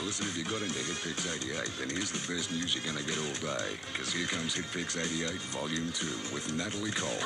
Now listen, if you got into Hit 88, then here's the best news you're going to get all day. Because here comes Hit Pix 88 Volume 2 with Natalie Cole.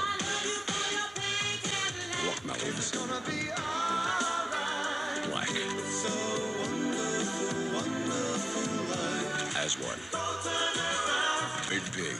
Rock Black. As what? Big Pig.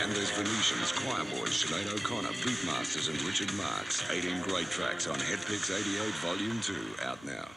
And there's Venetians, Choir Boys, Sinead O'Connor, Beatmasters, and Richard Marx. 18 great tracks on Hit Pix 88 Volume 2, out now.